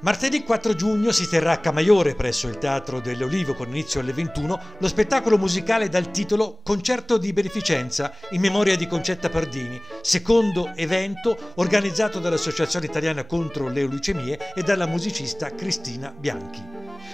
Martedì 4 giugno si terrà a Camaiore, presso il Teatro dell'Olivo, con inizio alle 21, lo spettacolo musicale dal titolo Concerto di beneficenza in memoria di Concetta Pardini, secondo evento organizzato dall'Associazione Italiana contro le Leucemie e dalla musicista Cristina Bianchi.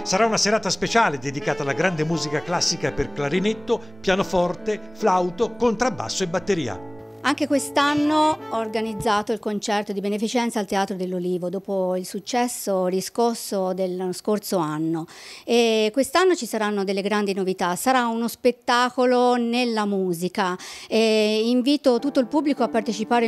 Sarà una serata speciale dedicata alla grande musica classica per clarinetto, pianoforte, flauto, contrabbasso e batteria. Anche quest'anno ho organizzato il concerto di beneficenza al Teatro dell'Olivo dopo il successo riscosso del scorso anno. Quest'anno ci saranno delle grandi novità, sarà uno spettacolo nella musica. E invito tutto il pubblico a partecipare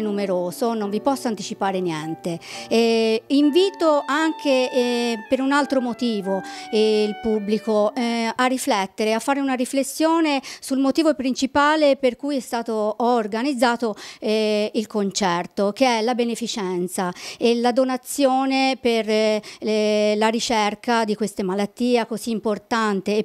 numeroso, non vi posso anticipare niente. E invito anche eh, per un altro motivo eh, il pubblico eh, a riflettere, a fare una riflessione sul motivo principale per cui è stato organizzato iniziato eh, il concerto, che è la beneficenza e la donazione per eh, la ricerca di questa malattia così importante e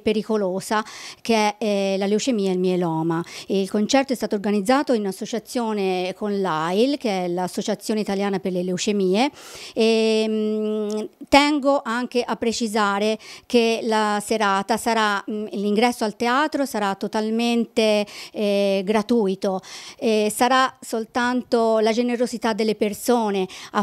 pericolosa che è eh, la leucemia e il mieloma. Il concerto è stato organizzato in associazione con l'AIL, che è l'Associazione Italiana per le Leucemie, e mh, mm, tengo anche a precisare che la serata sarà, mm, l'ingresso al teatro sarà totalmente eh, gratuito, eh, sarà sarà soltanto la generosità delle persone a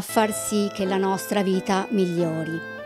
far sì che la nostra vita migliori.